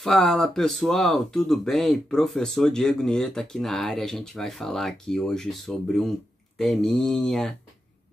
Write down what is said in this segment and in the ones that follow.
Fala pessoal, tudo bem? Professor Diego Nieta aqui na área. A gente vai falar aqui hoje sobre um teminha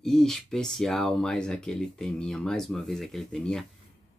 especial, mais aquele teminha, mais uma vez aquele teminha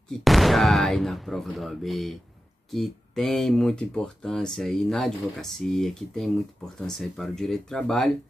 que cai na prova do OAB, que tem muita importância aí na advocacia, que tem muita importância aí para o direito do trabalho,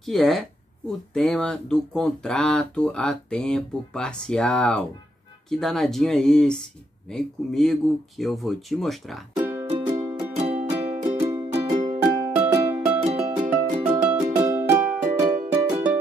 que é o tema do contrato a tempo parcial. Que danadinho é esse? Vem comigo que eu vou te mostrar.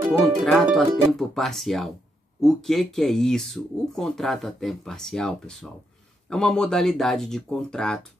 Contrato a tempo parcial. O que, que é isso? O contrato a tempo parcial, pessoal, é uma modalidade de contrato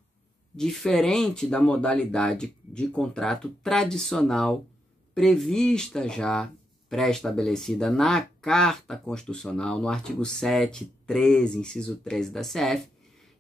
diferente da modalidade de contrato tradicional prevista já pré-estabelecida na Carta Constitucional, no artigo 7, 13, inciso 13 da CF,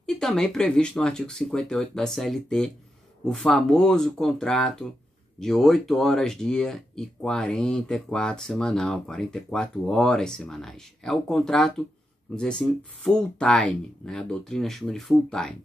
e também previsto no artigo 58 da CLT, o famoso contrato de 8 horas dia e 44 semanal, 44 horas semanais. É o contrato, vamos dizer assim, full time, né? a doutrina chama de full time.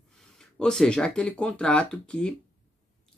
Ou seja, aquele contrato que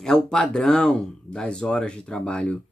é o padrão das horas de trabalho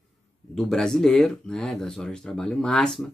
do brasileiro, né, das horas de trabalho máxima,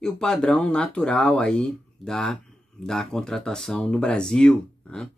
e o padrão natural aí da, da contratação no Brasil. Né?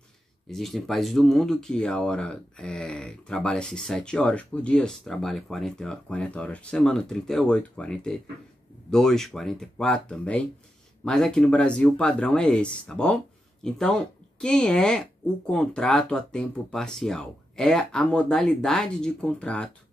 Existem países do mundo que a hora é, trabalha-se 7 horas por dia, se trabalha 40, 40 horas por semana, 38, 42, 44 também. Mas aqui no Brasil o padrão é esse, tá bom? Então, quem é o contrato a tempo parcial? É a modalidade de contrato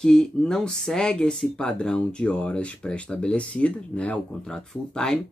que não segue esse padrão de horas pré-estabelecidas, né, o contrato full time,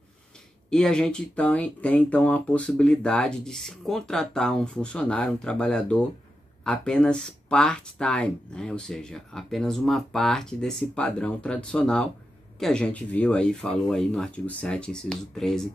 e a gente tem, tem então a possibilidade de se contratar um funcionário, um trabalhador apenas part-time, né, ou seja, apenas uma parte desse padrão tradicional que a gente viu aí, falou aí no artigo 7, inciso 13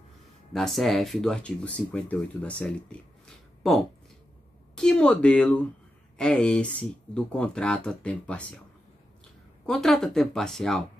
da CF e do artigo 58 da CLT. Bom, que modelo é esse do contrato a tempo parcial? Contrato a tempo parcial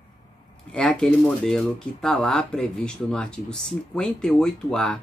é aquele modelo que está lá previsto no artigo 58A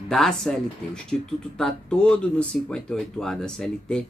da CLT. O Instituto está todo no 58A da CLT,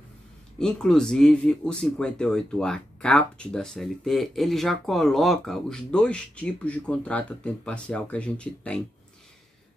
inclusive o 58A caput da CLT, ele já coloca os dois tipos de contrato a tempo parcial que a gente tem.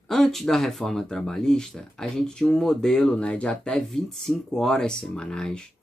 Antes da reforma trabalhista, a gente tinha um modelo né, de até 25 horas semanais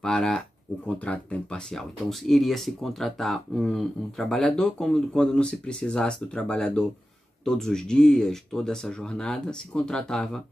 para o contrato tempo parcial. Então, iria se contratar um, um trabalhador, como quando não se precisasse do trabalhador todos os dias, toda essa jornada, se contratava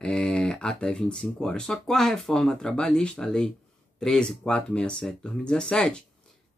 é, até 25 horas. Só que com a reforma trabalhista, a lei 13467 de 2017,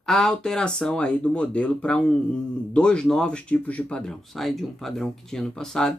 a alteração aí do modelo para um, um, dois novos tipos de padrão. Sai de um padrão que tinha no passado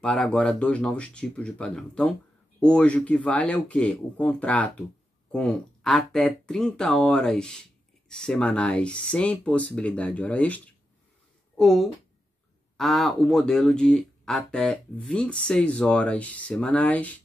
para agora dois novos tipos de padrão. Então, hoje o que vale é o que? O contrato com até 30 horas semanais sem possibilidade de hora extra, ou a, o modelo de até 26 horas semanais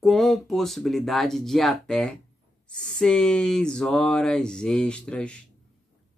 com possibilidade de até 6 horas extras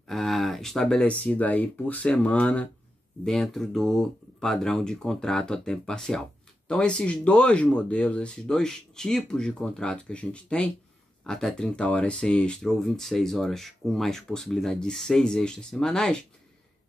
ah, estabelecido aí por semana dentro do padrão de contrato a tempo parcial. Então esses dois modelos, esses dois tipos de contrato que a gente tem, até 30 horas sem extra ou 26 horas com mais possibilidade de 6 extras semanais,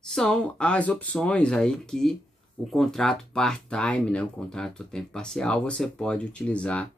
são as opções aí que o contrato part-time, né, o contrato a tempo parcial, você pode utilizar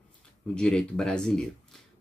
no direito brasileiro.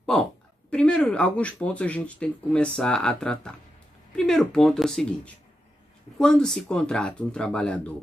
Bom, primeiro, alguns pontos a gente tem que começar a tratar. Primeiro ponto é o seguinte: quando se contrata um trabalhador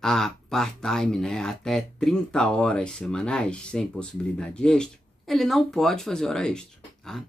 a part-time, né, até 30 horas semanais, sem possibilidade de extra, ele não pode fazer hora extra. Tá?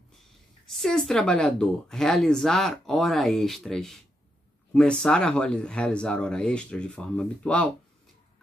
Se esse trabalhador realizar hora extras, começar a realizar hora extras de forma habitual,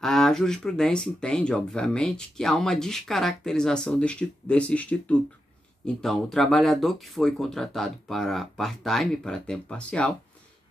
a jurisprudência entende, obviamente, que há uma descaracterização deste, desse instituto. Então, o trabalhador que foi contratado para part-time, para tempo parcial,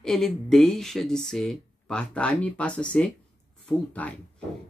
ele deixa de ser part-time e passa a ser full-time.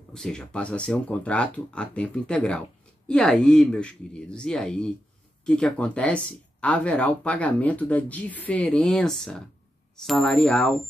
Ou seja, passa a ser um contrato a tempo integral. E aí, meus queridos, e aí? O que, que acontece? Haverá o pagamento da diferença salarial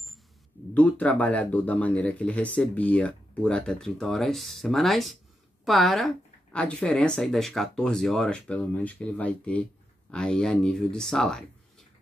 do trabalhador da maneira que ele recebia por até 30 horas semanais para a diferença aí das 14 horas, pelo menos, que ele vai ter aí a nível de salário.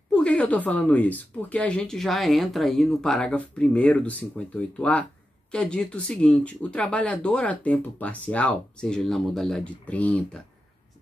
Por que, que eu estou falando isso? Porque a gente já entra aí no parágrafo 1 do 58A, que é dito o seguinte: o trabalhador a tempo parcial, seja ele na modalidade de 30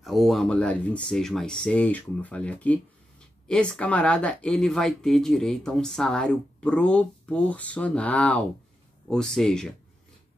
ou a modalidade 26 mais 6, como eu falei aqui, esse camarada ele vai ter direito a um salário proporcional. Ou seja,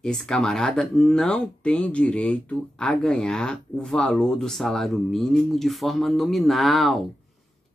esse camarada não tem direito a ganhar o valor do salário mínimo de forma nominal.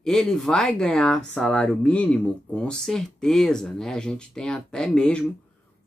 Ele vai ganhar salário mínimo com certeza, né? A gente tem até mesmo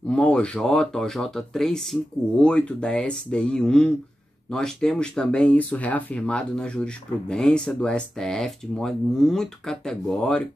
uma OJ, OJ 358 da SDI 1. Nós temos também isso reafirmado na jurisprudência do STF de modo muito categórico,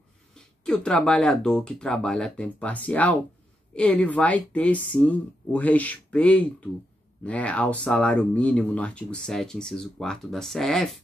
que o trabalhador que trabalha a tempo parcial, ele vai ter sim o respeito né, ao salário mínimo no artigo 7, inciso 4 da CF,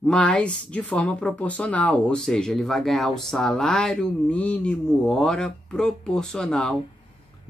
mas de forma proporcional, ou seja, ele vai ganhar o salário mínimo hora proporcional,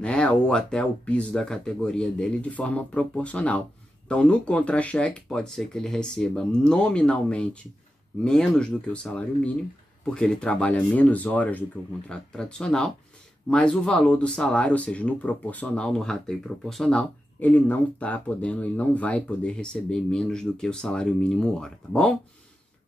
né, ou até o piso da categoria dele de forma proporcional. Então, no contra-cheque, pode ser que ele receba nominalmente menos do que o salário mínimo, porque ele trabalha menos horas do que o contrato tradicional, mas o valor do salário, ou seja, no proporcional, no rateio proporcional, ele não está podendo, ele não vai poder receber menos do que o salário mínimo hora, tá bom?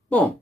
Bom,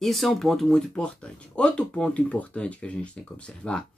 isso é um ponto muito importante. Outro ponto importante que a gente tem que observar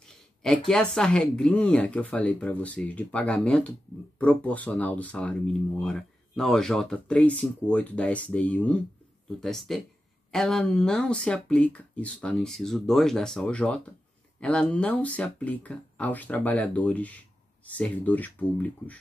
é que essa regrinha que eu falei para vocês de pagamento proporcional do salário mínimo hora na OJ 358 da SDI 1 do TST, ela não se aplica, isso está no inciso 2 dessa OJ, ela não se aplica aos trabalhadores servidores públicos,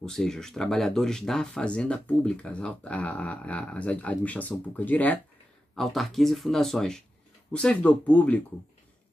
ou seja, os trabalhadores da fazenda pública, a, a, a administração pública direta, autarquias e fundações. O servidor público,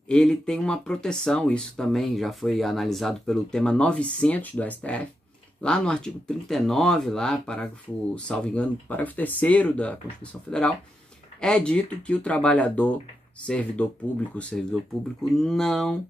ele tem uma proteção, isso também já foi analisado pelo tema 900 do STF, lá no artigo 39, lá, parágrafo, salvo engano, parágrafo 3 da Constituição Federal, é dito que o trabalhador servidor público, servidor público não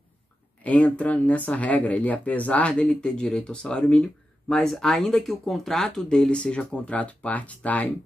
entra nessa regra. Ele, apesar dele ter direito ao salário mínimo, mas ainda que o contrato dele seja contrato part-time,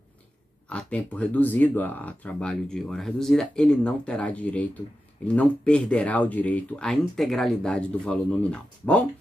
a tempo reduzido, a, a, trabalho de hora reduzida, ele não terá direito, ele não perderá o direito à integralidade do valor nominal. Bom?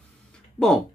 Bom,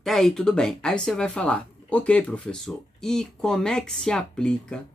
até aí tudo bem. Aí você vai falar, ok, professor, e como é que se aplica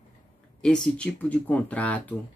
esse tipo de contrato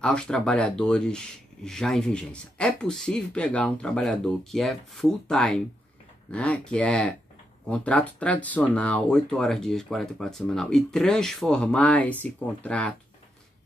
aos trabalhadores já em vigência. É possível pegar um trabalhador que é full time, né, que é contrato tradicional, 8 horas dias, 44 semanal, e transformar esse contrato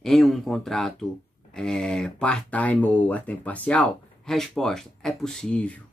em um contrato é, part-time ou a tempo parcial? Resposta: é possível.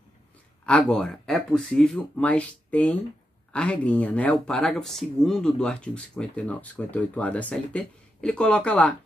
Agora, é possível, mas tem a regrinha, né? O parágrafo 2 do artigo 59, 58A da CLT, ele coloca lá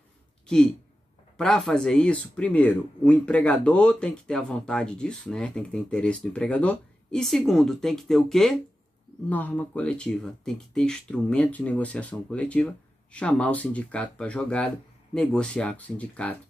que para fazer isso, primeiro, o empregador tem que ter a vontade disso, né? Tem que ter interesse do empregador. E segundo, tem que ter o quê? Norma coletiva. Tem que ter instrumento de negociação coletiva, chamar o sindicato para jogada, negociar com o sindicato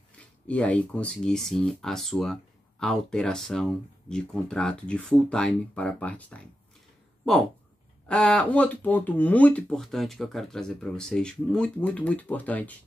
e aí conseguir sim a sua alteração de contrato de full time para part time. Bom, uh, um outro ponto muito importante que eu quero trazer para vocês, muito, muito, muito importante,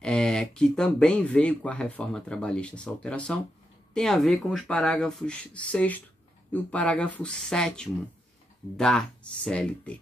é, que também veio com a reforma trabalhista, essa alteração, tem a ver com os parágrafos 6 e o parágrafo 7 da CLT.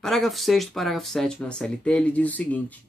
Parágrafo 6 e parágrafo 7 da CLT, ele diz o seguinte,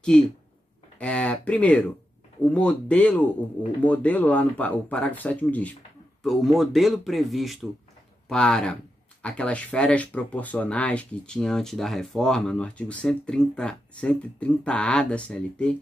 que, é, primeiro, o modelo, o, modelo lá no o parágrafo 7 diz, o modelo previsto para aquelas férias proporcionais que tinha antes da reforma, no artigo 130, 130A da CLT,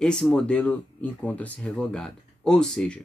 esse modelo encontra-se revogado. Ou seja,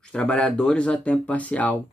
os trabalhadores a tempo parcial,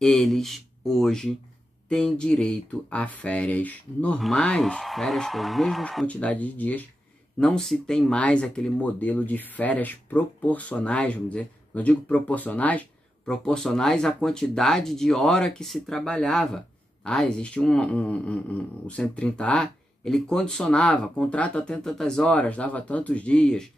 eles hoje têm direito a férias normais, férias com as mesmas quantidades de dias. Não se tem mais aquele modelo de férias proporcionais, vamos dizer. Não digo proporcionais, proporcionais à quantidade de hora que se trabalhava. Ah, existe um, um, um, um 130A, ele condicionava, contrato a tantas horas, dava tantos dias,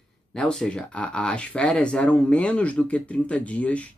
né? ou seja, a, as férias eram menos do que 30 dias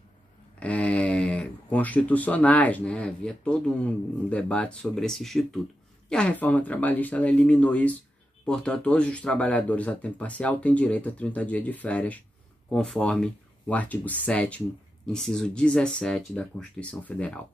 é, constitucionais, né? havia todo um, um debate sobre esse instituto. E a reforma trabalhista eliminou isso. Portanto, hoje os trabalhadores a tempo parcial têm direito a 30 dias de férias, conforme o artigo 7 inciso 17 da Constituição Federal.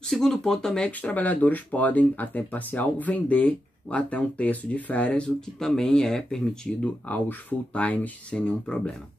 O segundo ponto também é que os trabalhadores podem, a tempo parcial, vender até um terço de férias, o que também é permitido aos full times sem nenhum problema.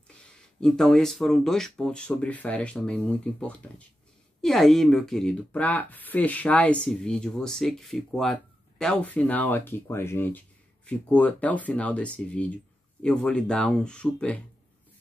Então, esses foram dois pontos sobre férias também muito importantes. E aí, meu querido, para fechar esse vídeo, você que ficou até o final aqui com a gente, ficou até o final desse vídeo, eu vou lhe dar um super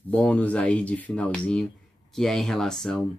bônus aí de finalzinho, que é em relação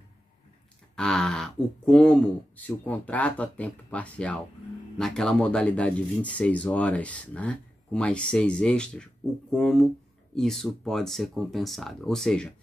a o como, se o contrato a tempo parcial, naquela modalidade de 26 horas, né, com mais seis extras, o como isso pode ser compensado. Ou seja,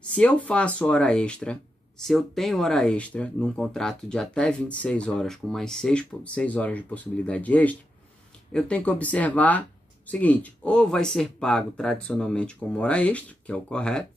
se eu faço hora extra, se eu tenho hora extra num contrato de até 26 horas com mais 6, 6 horas de possibilidade extra, eu tenho que observar o seguinte, ou vai ser pago tradicionalmente como hora extra, que é o correto,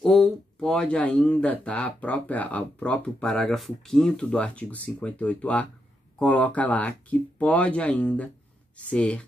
ou pode ainda, tá, a própria, o próprio parágrafo 5 do artigo 58A coloca lá que pode ainda ser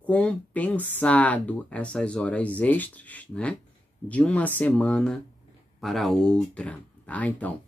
compensado essas horas extras, né, de uma semana para outra, tá? Então,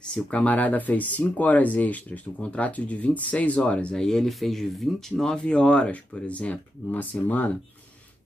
se o camarada fez 5 horas extras no contrato de 26 horas, aí ele fez 29 horas, por exemplo, numa semana,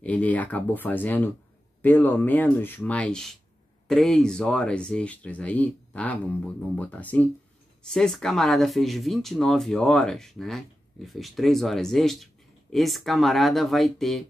ele acabou fazendo pelo menos mais três horas extras aí, tá? Vamos, vamos botar assim. Se esse camarada fez 29 horas, né? Ele fez três horas extras, esse camarada vai ter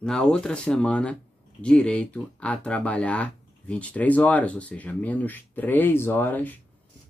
na outra semana direito a trabalhar 23 horas, ou seja, menos 3 horas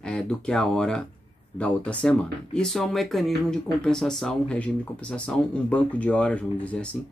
é, do que a hora da outra semana. Isso é um mecanismo de compensação, um regime de compensação, um banco de horas, vamos dizer assim,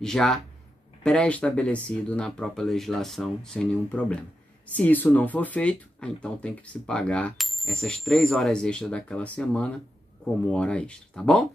já pré-estabelecido na própria legislação sem nenhum problema. Se isso não for feito, então tem que se pagar essas três horas extras daquela semana como hora extra, tá bom?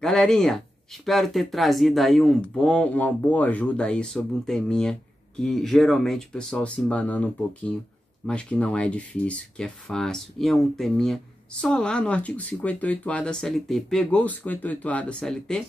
Galerinha, espero ter trazido aí um bom, uma boa ajuda aí sobre um teminha que geralmente o pessoal se embanando um pouquinho, mas que não é difícil, que é fácil e é um teminha só lá no artigo 58A da CLT. Pegou o 58A da CLT,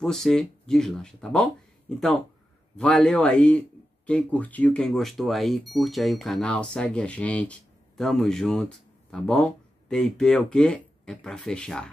você deslancha, tá bom? Então, Valeu aí. Quem curtiu, quem gostou aí, curte aí o canal, segue a gente. Tamo junto, tá bom? TIP é o que? É para fechar.